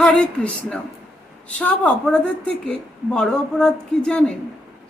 হরে কৃষ্ণ। সব অপরাধের থেকে বড় অপরাধ কি জানেন?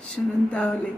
শুনুন তাহলে।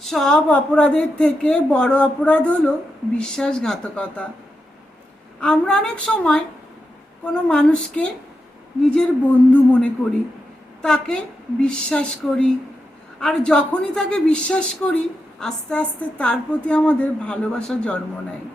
সব অপরাধের থেকে বড় অপরাধ হলো বিশ্বাসঘাতকতা। আমরা অনেক সময় কোনো মানুষকে নিজের বন্ধু মনে করি, তাকে বিশ্বাস করি, আর যখনই তাকে বিশ্বাস করি, আস্তে আস্তে তার প্রতি আমাদের ভালোবাসা জন্ম নেয়।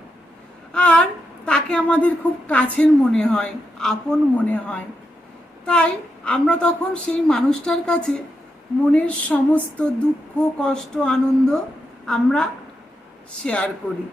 তাকে আমাদের খুব কাছের মনে হয়, আপন মনে হয়। তাই আমরা তখন সেই মানুষটার কাছে মনের সমস্ত দুঃখ, কষ্ট, আনন্দ আমরা শেয়ার করি।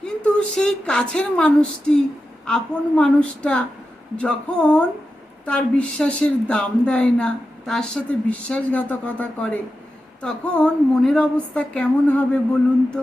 কিন্তু সেই কাছের মানুষটি, আপন মানুষটা যখন তার বিশ্বাসের দাম দেয় না, তার সাথে বিশ্বাসঘাতকতা করে, তখন মনের অবস্থা কেমন হবে বলুন তো?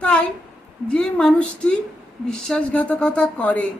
তাই যে মানুষটি বিশ্বাসঘাতকতা করে।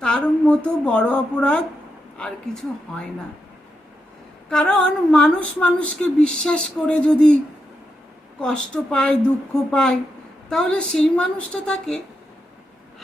তার মতো বড় অপরাধ, আর কিছু হয় না। কারণ মানুষ মানুষকে বিশ্বাস করে যদি কষ্ট পায়, দুঃখ পায়, তাহলে সেই মানুষটা তাকে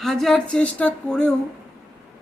হাজার চেষ্টা করেও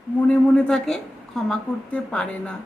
মনে মনে তাকে ক্ষমা করতে পারে না।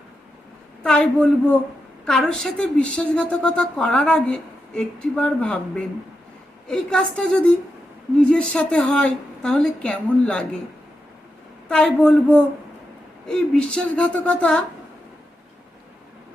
তাই বলব, কারোর সাথে বিশ্বাসঘাতকতা করার আগে একটিবার ভাববেন। এই কাজটা যদি নিজের সাথে হয়, তাহলে কেমন লাগে? তাই বলব, এই বিশ্বাসঘাতকতা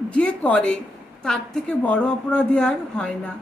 যে করে, তার থেকে বড় অপরাধী আর হয় না।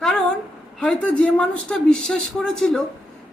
কারণ হয়তো যে মানুষটা বিশ্বাস করেছিল,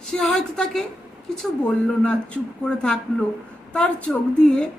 সে হয়তো তাকে কিছু বলল না, চুপ করে থাকল, তার চোখ দিয়ে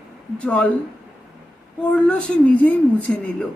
জল পড়ল, সে নিজেই মুছে নিল।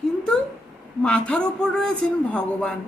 কিন্তু মাথার ওপর রয়েছেন ভগবান।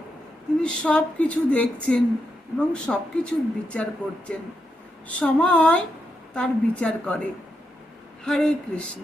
তিনি সব কিছু দেখছেন এবং সব কিছুর বিচার করছেন। সময় তার বিচার করে। হরে কৃষ্ণ।